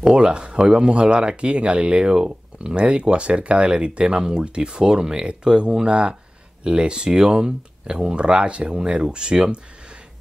Hola, hoy vamos a hablar aquí en Galileo Médico acerca del eritema multiforme. Esto es una lesión, es un rash, es una erupción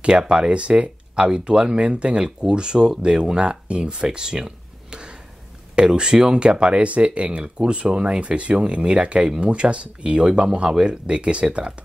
que aparece habitualmente en el curso de una infección. Erupción que aparece en el curso de una infección y mira que hay muchas y hoy vamos a ver de qué se trata.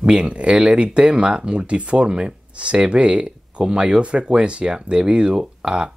Bien, el eritema multiforme se ve con mayor frecuencia debido a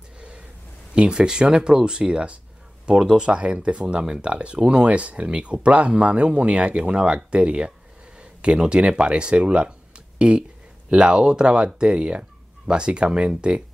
infecciones producidas por dos agentes fundamentales. Uno es el Mycoplasma pneumoniae, que es una bacteria que no tiene pared celular. Y la otra bacteria básicamente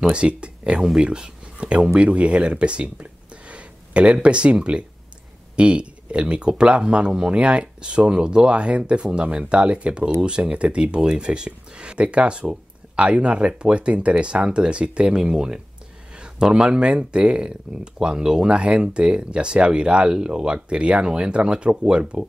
no existe, es un virus. Es un virus y es el herpes simple. El herpes simple y el Mycoplasma pneumoniae son los dos agentes fundamentales que producen este tipo de infección. En este caso, hay una respuesta interesante del sistema inmune Normalmente, cuando un agente, ya sea viral o bacteriano, entra a nuestro cuerpo,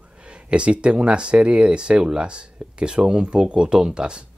existen una serie de células que son un poco tontas,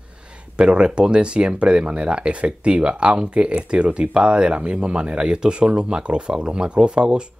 pero responden siempre de manera efectiva, aunque estereotipada de la misma manera. Y estos son los macrófagos. Los macrófagos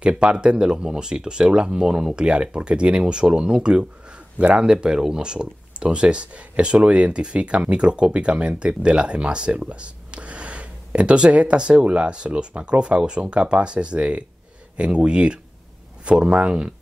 que parten de los monocitos, células mononucleares, porque tienen un solo núcleo grande, pero uno solo. Entonces, eso lo identifican microscópicamente de las demás células. Entonces estas células, los macrófagos, son capaces de engullir, forman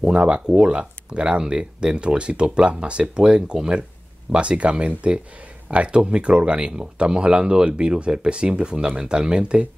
una vacuola grande dentro del citoplasma, se pueden comer básicamente a estos microorganismos. Estamos hablando del virus del herpes simple fundamentalmente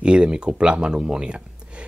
y de micoplasma neumonía.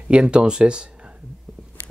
Y entonces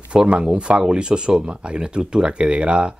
forman un fagolisosoma, hay una estructura que degrada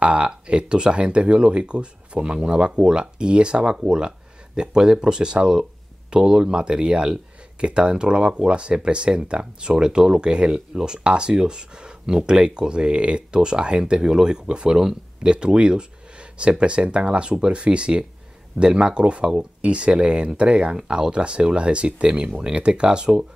a estos agentes biológicos, forman una vacuola y esa vacuola, después de procesado todo el material que está dentro de la vacuola se presenta, sobre todo lo que es los ácidos nucleicos de estos agentes biológicos que fueron destruidos, se presentan a la superficie del macrófago y se le entregan a otras células del sistema inmune. En este caso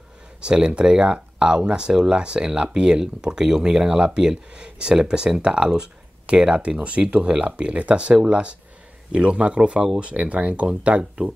se le entrega a unas células en la piel, porque ellos migran a la piel, y se le presenta a los queratinocitos de la piel. Estas células y los macrófagos entran en contacto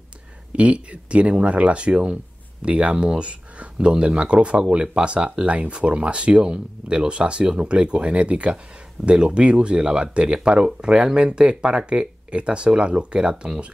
y tienen una relación, digamos, donde el macrófago le pasa la información de los ácidos nucleicos genética de los virus y de las bacterias. Pero realmente es para que estas células, los,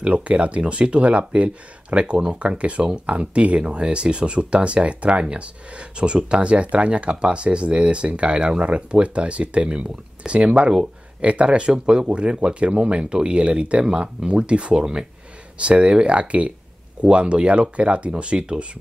los queratinocitos de la piel, reconozcan que son antígenos, es decir, son sustancias extrañas. Son sustancias extrañas capaces de desencadenar una respuesta del sistema inmune. Sin embargo, esta reacción puede ocurrir en cualquier momento y el eritema multiforme se debe a que cuando ya los queratinocitos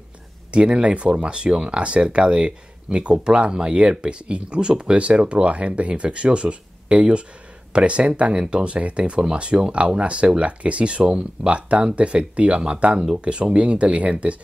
tienen la información acerca de micoplasma y herpes, incluso puede ser otros agentes infecciosos, ellos presentan entonces esta información a unas células que sí son bastante efectivas matando, que son bien inteligentes,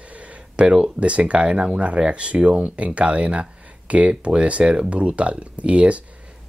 pero desencadenan una reacción en cadena que puede ser brutal. Y es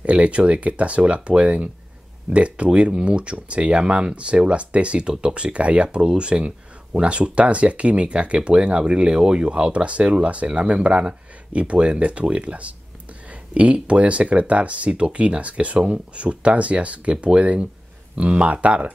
el hecho de que estas células pueden destruir mucho. Se llaman células T citotóxicas. Ellas producen unas sustancias químicas que pueden abrirle hoyos a otras células en la membrana y pueden destruirlas. Y pueden secretar citoquinas, que son sustancias que pueden matar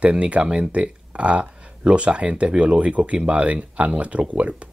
técnicamente a los agentes biológicos que invaden a nuestro cuerpo.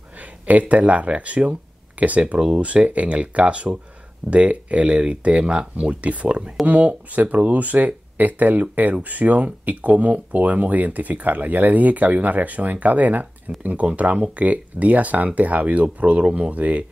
Esta es la reacción que se produce en el caso del el eritema multiforme. ¿Cómo se produce esta erupción y cómo podemos identificarla. Ya les dije que había una reacción en cadena. Encontramos que días antes ha habido pródromos de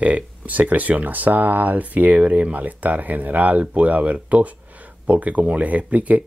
eh, secreción nasal, fiebre, malestar general, puede haber tos, porque como les expliqué,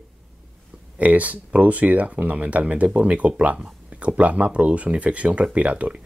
es producida fundamentalmente por micoplasma. Micoplasma produce una infección respiratoria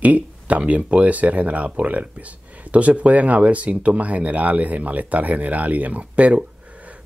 y también puede ser generada por el herpes. Entonces pueden haber síntomas generales de malestar general y demás, pero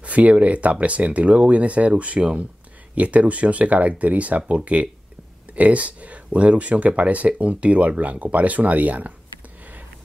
fiebre está presente. Y luego viene esa erupción y esta erupción se caracteriza porque es una erupción que parece un tiro al blanco, parece una diana.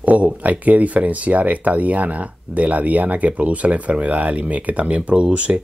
Ojo, hay que diferenciar esta diana de la diana que produce la enfermedad del IME, que también produce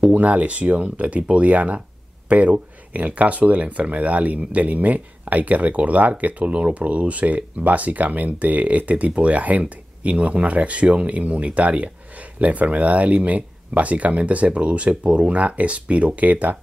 una lesión de tipo diana, pero en el caso de la enfermedad del IME hay que recordar que esto no lo produce básicamente este tipo de agente y no es una reacción inmunitaria. La enfermedad del IME básicamente se produce por una espiroqueta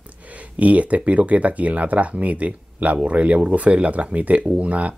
y esta espiroqueta quien la transmite la borrelia burgoferi la transmite una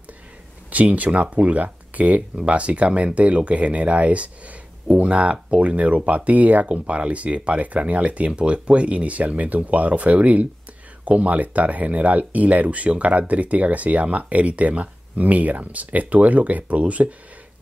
chinche, una pulga, que básicamente lo que genera es una polineuropatía con parálisis de pares craneales tiempo después, inicialmente un cuadro febril con malestar general y la erupción característica que se llama eritema migrans. Esto es lo que produce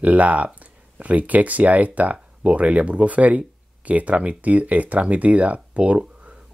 la riquexia esta Borrelia burgoferi, que es transmitida, es transmitida por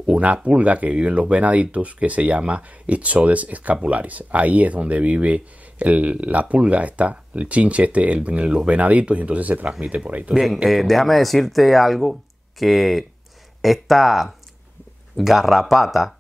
una pulga que vive en los venaditos que se llama Ixodes scapularis. Ahí es donde vive la pulga, está, el chinche este, en los venaditos y entonces se transmite por ahí. Bien, eh, déjame decirte algo que esta garrapata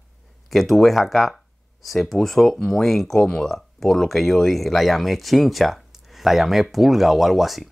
que tú ves acá se puso muy incómoda por lo que yo dije. La llamé chincha, la llamé pulga o algo así.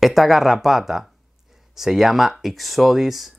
Esta garrapata se llama Ixodis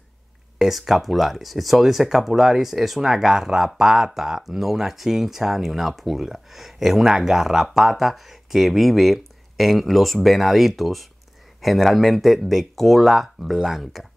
escapularis. Ixodis escapularis es una garrapata, no una chincha ni una pulga. Es una garrapata que vive en los venaditos, generalmente de cola blanca.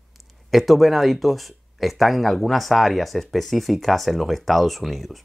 Estos venaditos están en algunas áreas específicas en los Estados Unidos.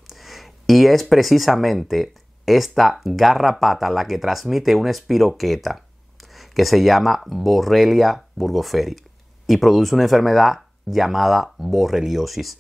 Y es precisamente esta garrapata la que transmite una espiroqueta que se llama Borrelia burgoferi y produce una enfermedad llamada borreliosis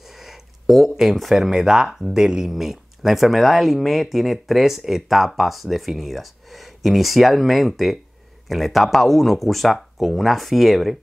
o enfermedad del IME. La enfermedad del IME tiene tres etapas definidas. Inicialmente, en la etapa 1 cursa con una fiebre.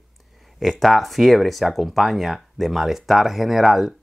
Esta fiebre se acompaña de malestar general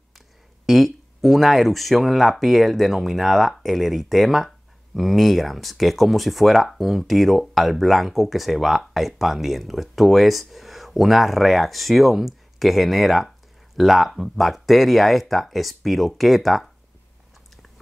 y una erupción en la piel denominada el eritema migrans, que es como si fuera un tiro al blanco que se va expandiendo. Esto es una reacción que genera la bacteria esta espiroqueta,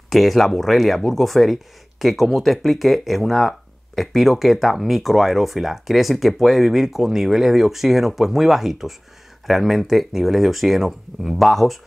que es la Borrelia burgoferi, que como te expliqué es una espiroqueta microaerófila. Quiere decir que puede vivir con niveles de oxígeno pues muy bajitos, realmente niveles de oxígeno bajos,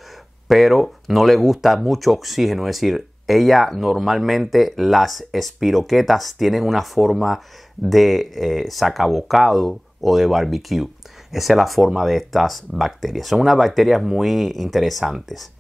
pero no le gusta mucho oxígeno, es decir, ella normalmente las espiroquetas tienen una forma de eh, sacabocado o de barbecue. Esa es la forma de estas bacterias. Son unas bacterias muy interesantes.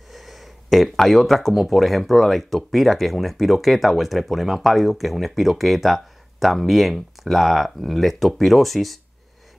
Eh, hay otras como por ejemplo la lectospira, que es una espiroqueta, o el treponema pálido, que es una espiroqueta también. La leptospirosis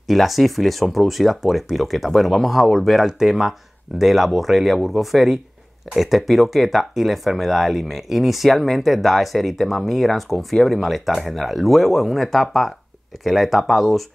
y la sífilis son producidas por espiroquetas. Bueno, vamos a volver al tema de la Borrelia burgoferi esta espiroqueta y la enfermedad del IME. Inicialmente da ese eritema migrans con fiebre y malestar general. Luego en una etapa, que es la etapa 2,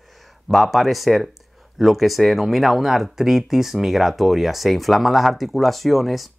va a aparecer lo que se denomina una artritis migratoria. Se inflaman las articulaciones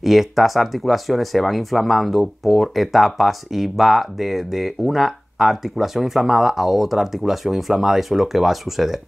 y estas articulaciones se van inflamando por etapas y va de, de una articulación inflamada a otra articulación inflamada eso es lo que va a suceder.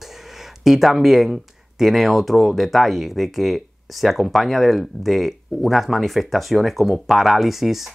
Y también tiene otro detalle de que se acompaña de, unas manifestaciones como parálisis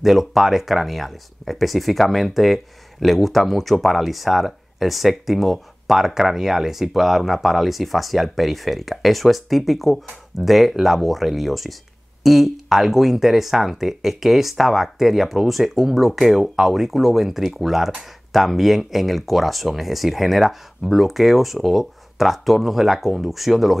de los pares craneales. Específicamente le gusta mucho paralizar el séptimo par craneal y puede dar una parálisis facial periférica. Eso es típico de la borreliosis. Y algo interesante es que esta bacteria produce un bloqueo auriculoventricular también en el corazón, es decir, genera bloqueos o trastornos de la conducción de los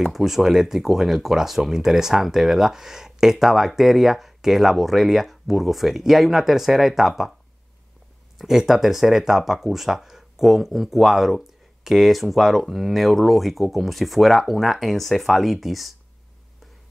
impulsos eléctricos en el corazón. Interesante, ¿verdad? Esta bacteria que es la Borrelia burgoferi. Y hay una tercera etapa. Esta tercera etapa cursa con un cuadro que es un cuadro neurológico, como si fuera una encefalitis.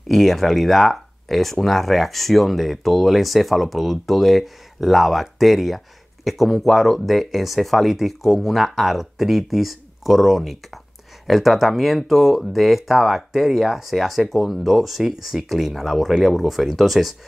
Y en realidad es una reacción de todo el encéfalo producto de la bacteria. Es como un cuadro de encefalitis con una artritis crónica. El tratamiento de esta bacteria se hace con doxiciclina, la Borrelia burgoferi. Entonces,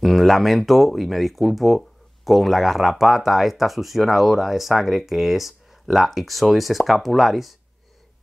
mm, lamento y me disculpo con la garrapata, esta succionadora de sangre que es la Ixodis scapularis,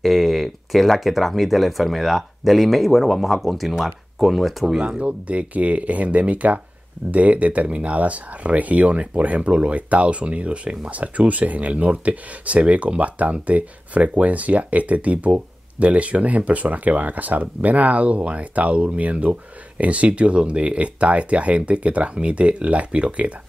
eh, que es la que transmite la enfermedad del IME. Y bueno, vamos a continuar con nuestro video. Hablando de que es endémica de determinadas regiones. Por ejemplo, los Estados Unidos, en Massachusetts, en el norte, se ve con bastante frecuencia este tipo de lesiones en personas que van a cazar venados o han estado durmiendo en sitios donde está este agente que transmite la espiroqueta.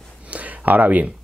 Ahora bien,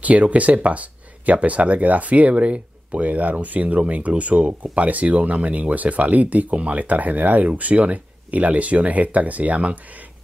quiero que sepas que a pesar de que da fiebre, puede dar un síndrome incluso parecido a una meningoencefalitis con malestar general, erupciones y las lesiones estas que se llaman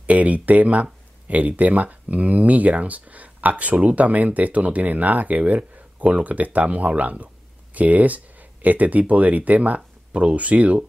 eritema eritema migrans. Absolutamente esto no tiene nada que ver con lo que te estamos hablando, que es este tipo de eritema producido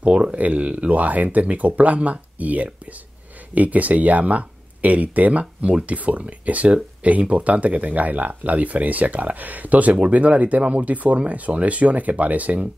por los agentes micoplasma y herpes y que se llama eritema multiforme. Eso es importante que tengas la, la diferencia clara. Entonces, volviendo al eritema multiforme, son lesiones que parecen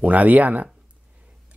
una diana.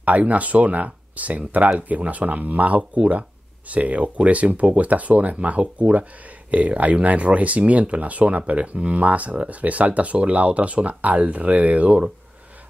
Hay una zona central que es una zona más oscura. Se oscurece un poco esta zona, es más oscura. Eh, hay un enrojecimiento en la zona, pero es más, resalta sobre la otra zona alrededor.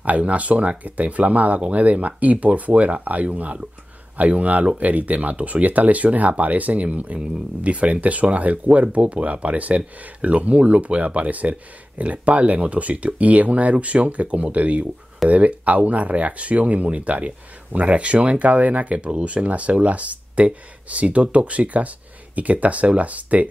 Hay una zona que está inflamada con edema y por fuera hay un halo hay un halo eritematoso. Y estas lesiones aparecen en, diferentes zonas del cuerpo, puede aparecer en los muslos, puede aparecer en la espalda, en otros sitios. Y es una erupción que, como te digo, se debe a una reacción inmunitaria. Una reacción en cadena que producen las células T citotóxicas y que estas células T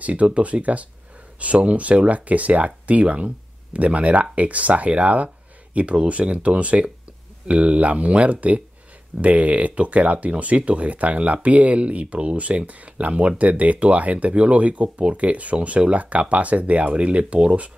citotóxicas son células que se activan de manera exagerada y producen entonces la muerte de estos queratinocitos que están en la piel y producen la muerte de estos agentes biológicos porque son células capaces de abrirle poros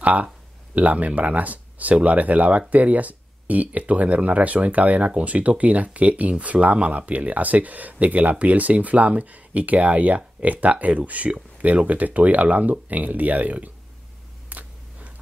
a las membranas celulares de las bacterias y esto genera una reacción en cadena con citoquinas que inflama la piel, hace de que la piel se inflame y que haya esta erupción de lo que te estoy hablando en el día de hoy.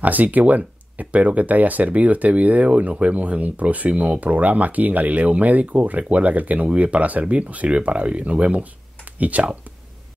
Así que bueno, Espero que te haya servido este video y nos vemos en un próximo programa aquí en Galileo Médico. Recuerda que el que no vive para servir no sirve para vivir. Nos vemos y chao.